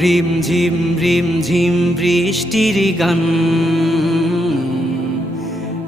রিম ঝিম রিম ঝিম বৃষ্টির গান।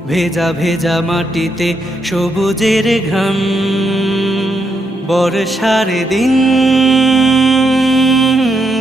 ভেজা ভেজা মাটিতে সবুজের ঘাম বর্ষার দিন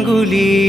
গুলি,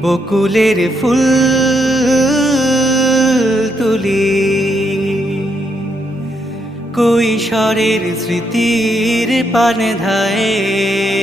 বকুলের ফুল তুলি। কৈশোরের স্মৃতির পানে ধায়ে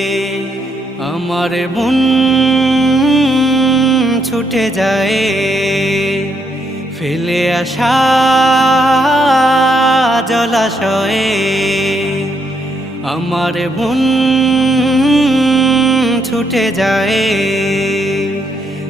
আমার মন ছুটে যায়, ফেলে আসা জলাশয়ে। আমার মন ছুটে যায়,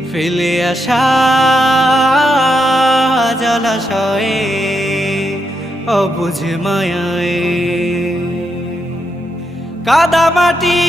ফেলে আসা জলাশয়ে। অবুঝ মায়ায় কাদা মাটি